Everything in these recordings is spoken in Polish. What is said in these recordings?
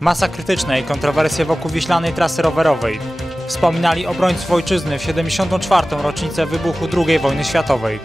Masa krytyczna i kontrowersje wokół wiślanej trasy rowerowej. Wspominali obrońców ojczyzny w 74. rocznicę wybuchu II wojny światowej.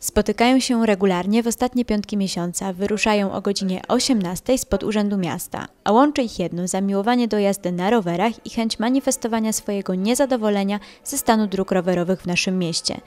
Spotykają się regularnie w ostatnie piątki miesiąca, wyruszają o godzinie 18 spod Urzędu Miasta, a łączy ich jedno zamiłowanie do jazdy na rowerach i chęć manifestowania swojego niezadowolenia ze stanu dróg rowerowych w naszym mieście.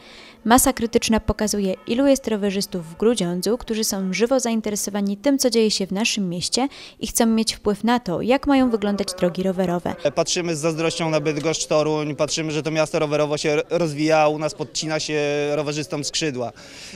Masa krytyczna pokazuje, ilu jest rowerzystów w Grudziądzu, którzy są żywo zainteresowani tym, co dzieje się w naszym mieście i chcą mieć wpływ na to, jak mają wyglądać drogi rowerowe. Patrzymy z zazdrością na Bydgoszcz, Toruń, patrzymy, że to miasto rowerowo się rozwija, a u nas podcina się rowerzystom skrzydła.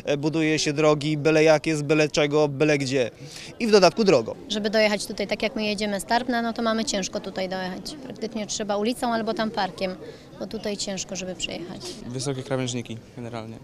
E, Buduje się drogi byle jakie, z byle czego, byle gdzie. I w dodatku drogo. Żeby dojechać tutaj, tak jak my jedziemy z Tarpna, no to mamy ciężko tutaj dojechać. Praktycznie trzeba ulicą albo tam parkiem, bo tutaj ciężko, żeby przejechać. Wysokie krawężniki generalnie.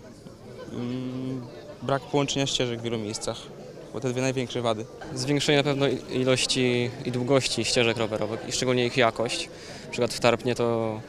Mm, Brak połączenia ścieżek w wielu miejscach. Bo te dwie największe wady. Zwiększenie na pewno ilości i długości ścieżek rowerowych i szczególnie ich jakość. Na przykład w Tarpnie to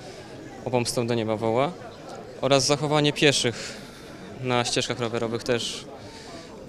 opomstą do nieba woła. Oraz zachowanie pieszych na ścieżkach rowerowych też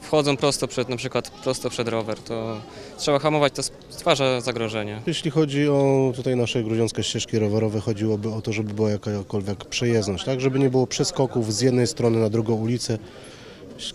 wchodzą prosto przed, na przykład prosto przed rower. To trzeba hamować, to stwarza zagrożenie. Jeśli chodzi o tutaj nasze grudziąckie ścieżki rowerowe, chodziłoby o to, żeby była jakakolwiek przejezdność, tak? Żeby nie było przeskoków z jednej strony na drugą ulicę.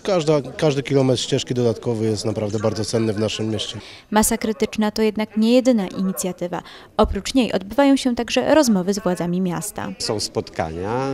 Każda, każdy kilometr ścieżki dodatkowy jest naprawdę bardzo cenny w naszym mieście. Masa krytyczna to jednak nie jedyna inicjatywa. Oprócz niej odbywają się także rozmowy z władzami miasta. Są spotkania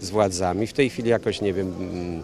z władzami. W tej chwili jakoś nie wiem, mm,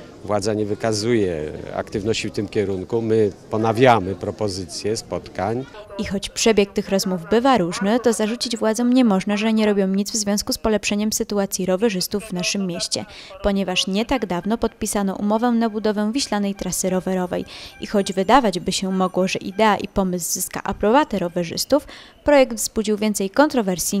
władza nie wykazuje aktywności w tym kierunku. My ponawiamy propozycje spotkań. I choć przebieg tych rozmów bywa różny, to zarzucić władzom nie można, że nie robią nic w związku z polepszeniem sytuacji rowerzystów w naszym mieście, ponieważ nie tak dawno podpisano umowę na budowę wiślanej trasy rowerowej. I choć wydawać by się mogło, że idea i pomysł zyska aprobatę rowerzystów, projekt wzbudził więcej kontrowersji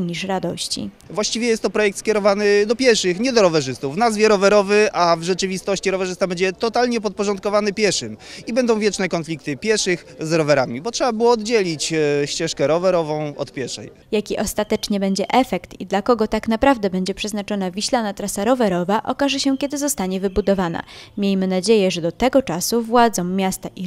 niż radości. Właściwie jest to projekt skierowany do pieszych, nie do rowerzystów. W nazwie rowerowy, a w rzeczywistości rowerzysta będzie totalnie podporządkowany pieszym. I będą wieczne konflikty pieszych z rowerami, bo trzeba było oddzielić e, ścieżkę rowerową od pieszej. Jaki ostatecznie będzie efekt i dla kogo tak naprawdę będzie przeznaczona wiślana trasa rowerowa, okaże się, kiedy zostanie wybudowana. Miejmy nadzieję, że do tego czasu władzom miasta i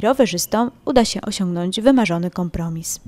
rowerzystom uda się osiągnąć wymarzony kompromis.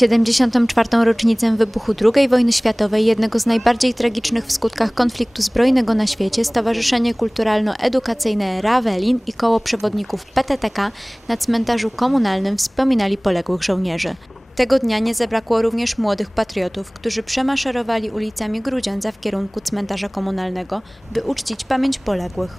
74. rocznicę wybuchu II wojny światowej, jednego z najbardziej tragicznych w skutkach konfliktu zbrojnego na świecie, Stowarzyszenie Kulturalno-Edukacyjne Ravelin i koło przewodników PTTK na cmentarzu komunalnym wspominali poległych żołnierzy. Tego dnia nie zabrakło również młodych patriotów, którzy przemaszerowali ulicami Grudziądza w kierunku cmentarza komunalnego, by uczcić pamięć poległych.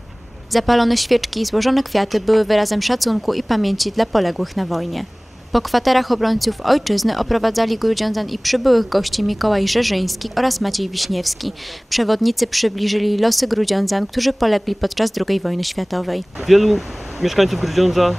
Zapalone świeczki i złożone kwiaty były wyrazem szacunku i pamięci dla poległych na wojnie. Po kwaterach obrońców ojczyzny oprowadzali Grudziądzan i przybyłych gości Mikołaj Żerzyński oraz Maciej Wiśniewski. Przewodnicy przybliżyli losy Grudziądzan, którzy polegli podczas II wojny światowej. Wielu mieszkańców Grudziądza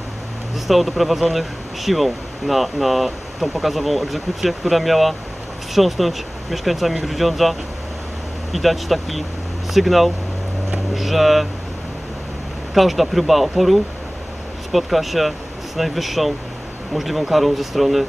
zostało doprowadzonych siłą na, na tą pokazową egzekucję, która miała wstrząsnąć mieszkańcami Grudziądza i dać taki sygnał, że każda próba oporu spotka się z najwyższą możliwą karą ze strony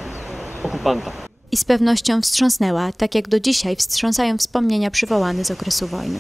okupanta. I z pewnością wstrząsnęła, tak jak do dzisiaj wstrząsają wspomnienia przywołane z okresu wojny.